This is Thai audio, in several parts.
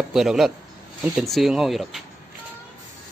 กเปิดออกแล้วมันเป็นซื้อของเขาอยู่หรอก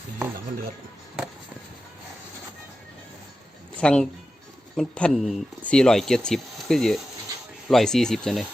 นี่หนังมันเดือดสั่งมันพันสี่ร้อยเจ็ดสิบคือจะร้อยสี่สิบจังเลย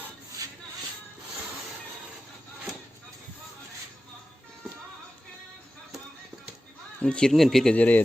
มันคิดเงินผิดก็จะได้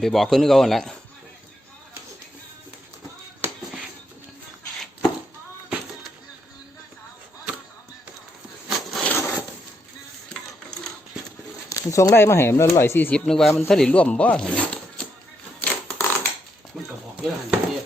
ไปบอกเพื่อนเขาหั่นละ มันส่งไล่มาให้มันร้อยสี่สิบนึกว่ามันท่าไหร่ร่วมบ่มันกระบอกเยอะหันเยอะ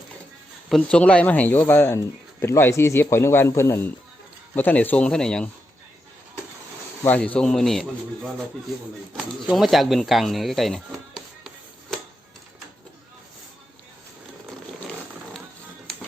เพิ่นส่งไล่มาให้อยู่ว่านเป็นร้อยสี่สิบข่อยนึกว่าเพิ่นนั่นบ่ทันได้ส่งทันได้หยังว่าสิส่งมือนี้มันมีว่าเรงมาจากบือนกลางนี่ใกล้ๆนี่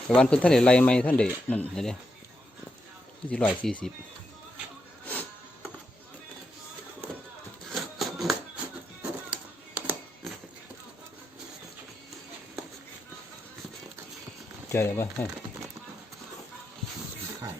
แต่วันเพิ่นท่านได้ไล่ไม่ท่านได้นั่นเห็นเด้สิร้อยสี่สิบ เจอได้ปะขาย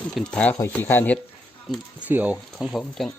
มันเป็นผาข่อยขี้ข้านเฮ็ดเสื้อเอาของเขาจัง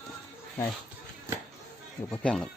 ไงเดี๋ยวพอแพงหรอก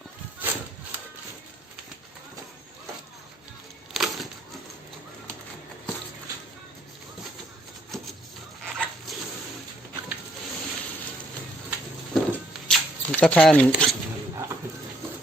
ตะคาน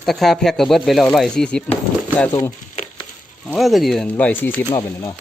ตะคาแพ็กกระเบิดไปแล้วร้อยสี่สิบตาตรงเออก็ดีร้อยสี่สิบนาะเป็นเนาะ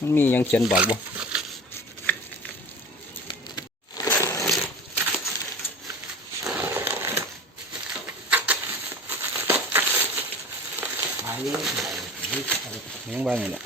มันมียังเขียนบอกบ่ายังบ้างนี่แหละ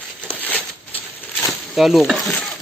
ตัวลูก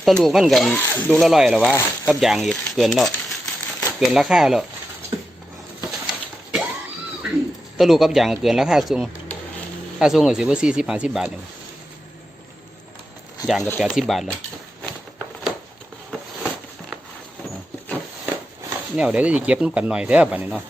ตัวลูกมันกันลูกละร้อยแล้ววะกับอย่างอีกเกินแล้วเกินราคาแล้ว ตัวลูกกับอย่างก็เกินราคาสูงค่าสูงก็สิบสี่สิบห้าสิบบาทเนี่ยอย่างก็แปดสิบบาทแล้วแนวเดี๋ยวก็จะเก็บน้ำกันหน่อยแท้ป่านนี้เนาะ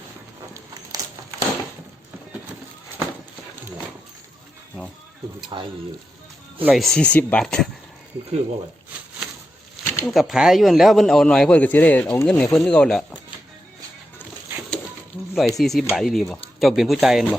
ขายอยู่ร้อยสี่สิบบาทมันคือว่าแบบมันกับผาอยู่นั่นแหล้วเพิ่นเอาหน่อยเพิ่นก็สิได้เอาเงินให้เพิ่นนึกเอาแหละ ร้อยสี่สิบบาทอีหลีบ่เจ้าเป็นผู้ใจายเห็นบ่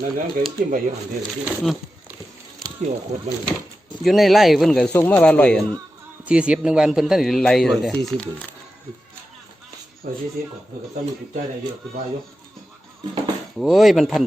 นั่นนั่นก็จิ้มไปเยอะหันเดียวที่ที่เอาขวดมันอยู่ในไร่เพิ่นก็ส่งมาว่าร้อยอันสี่สิบหนึ่งวันเพิ่นท่านได้ไล่ร้อเลยยเด้สี่สิบร้อยสี่สิบก่อนเพื่อก็ต้องมีจิตใจได้เยอะคือว่าเยอะโอ้ยมันพัน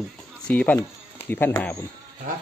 สี่พันสี่พันหาพุ่นฮะ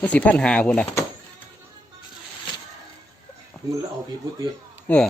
มันสี่พันหาพุ่นน่ะมันเอาผิดบุตรีเออ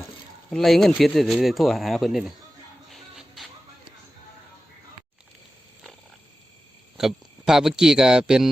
มันไล่เงินผิดได้ได้โทรหาเพิ่นได้นี่ กับภาพเมื่อกี้ก็เป็น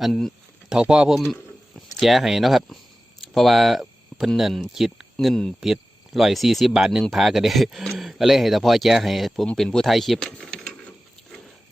อันเท่าพ่อผมแก้ให้นะครับ เพราะว่าเพิ่นนั่นคิดเงินผิดร้อยสี่สิบบาทหนึ่งพาก็ได้ก็เลยให้แต่พ่อแก้ให้ผมเป็นผู้ถ่ายคลิป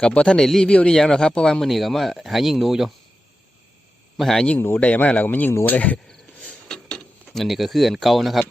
กับว่าท่านได้รีวิวได้ยังหรอครับเพราะว่ามื้อนี้ก็มาหายิ่งหนูอยู่มาหายิ่งหนูได้มาแล้วก็ไมายิงหนูได้อันนี้ก็คืออันเก่านะครับ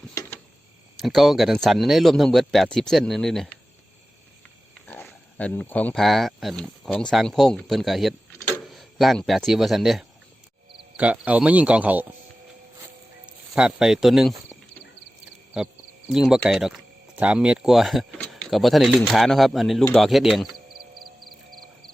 อันเก่ากับอันสันได้รวมทั้งเบิดแปดสิบเส้นนึงนี่เนี่ย อันของผาอันของสร้างพงเพิ่นก็เฮ็ดล่างแปดสิบเปอร์เซ็นต์เด้ก็เอามายิงกองเขาพลาดไปตัวหนึ่งครับยิงบ่ไก่ดอกสามเมตรกว่ากับบ่ท่านได้ลึงขานะครับ อันนี้ลูกดอกเฮ็ดเอง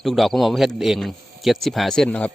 ลูกดอกผมเอามาเฮ็ดเองเจ็ดสิบห้าเส้นนะครับ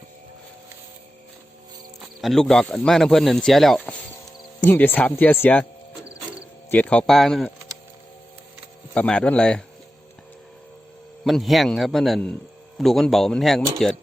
อันลูกดอกอันมาน้ำเพิ่อนนั่นเสียแล้ว ยิงได้สามเทียเสีย เจ็ดเขาป้านะประมาทวันไร มันแห้งครับมันนั่นดูมันเบามันแห้งมันเจิด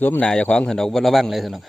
ร่วมหนาอย่าขวางถนนบนระวังเลยถนน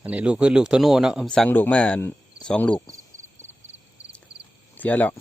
อันนี้ลูกคือลูกโตโน่เนาะสั่งลูกมาสองลูก เสียแล้ว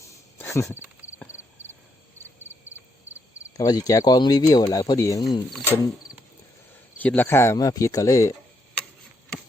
ก็ว่าจะแกกองรีวิวหละพอดีมันเป็นคิดราคามาผิดก็เลย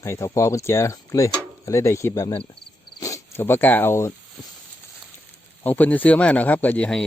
ให้เถาพอมันแกเลยก็เลยได้คลิปแบบนั้นก็บ่กล้าเอา ของเพิ่นจะซื้อมากนะครับ ก็จะให้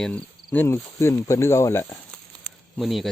เงินขึ้นเพิ่นนึกเอกันแหละมื้อนี้ก็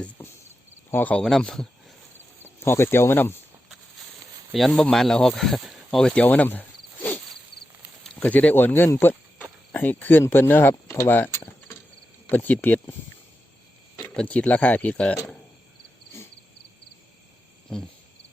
ห่อเขามานำห่อก๋วยเตี๋ยวมานำย้อนบ่หมันแล้วห่อห่อก๋วยเตี๋ยวมานำก็จะได้โอนเงินเพื่อให้ขึ้นเพิ่นนะครับ เพราะว่าเพิ่นคิดผิดเพิ่นคิดราคาผิดก็อืม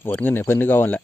โอนเงินให้เพิ่นนึกเอกันแหละ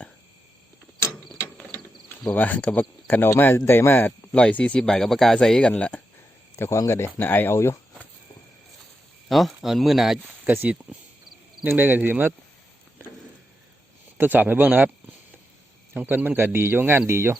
บอกว่ากับคันเอามาได้มาร้อยสี่สิบบาทกับปากกาใส่กันละจะคว้างกันเด้น่าไอายเอาอยู่เนาะเอามือหนากระสิยังได้กระสิมาทดสอบให้เบิ่งนะครับทั้งเพิ่นมันก็ดีอยู่งานดีอยู่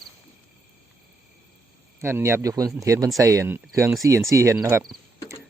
งานเนียบอยู่เพิ่นเห็นเพิ่นใส่อันเครื่อง CNC เห็นนะครับ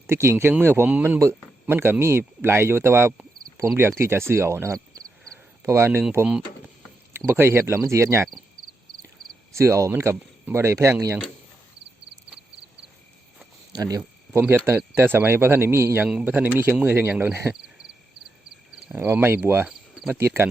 ที่กิ่งเครื่องมือผมมันเบมันก็มีหลายอยู่แต่ว่าผมเลือกที่จะซื้อเอานะครับ เพราะว่าหนึ่งผมบ่เคยเฮ็ดแล้วมันสิเฮ็ดยาก ซื้อเอามันก็บ่ได้แพงอีหยังอันนี้ผมเฮ็ดแต่แต่สมัยบ่ทันได้มีอิหยังบ่ทันได้มีเครื่องมือเชียงหยังเดอกนะเอาไม้บัวมาติดกัน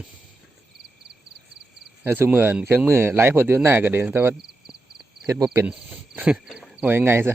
แต่ซุมื้อนั้นเครื่องมือหลายคนอยู่หน้าก็เด้แต่ว่าเฮ็ดบ่เป็นว่ายังไงซะ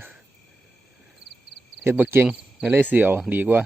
เฮ็ดบ่เก่งก็เลยซื้อเอดีกว่า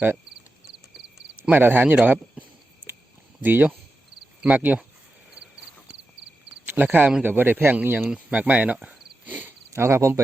ก็มาตรฐานอยู่ดอกครับ ดีอยู่มักอยู่ ราคามันก็บ่ได้แพงอีหยังมากมายเนาะเอาครับผมไป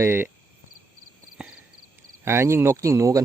หายิ่งนกยิ่งหนูกัน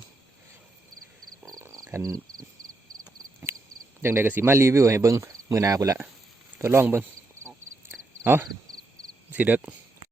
กันจังไดก็สิมารีวิวให้เบิ้งมือนาพุ่นละทดลองเบิ้งเอาสิเด็ก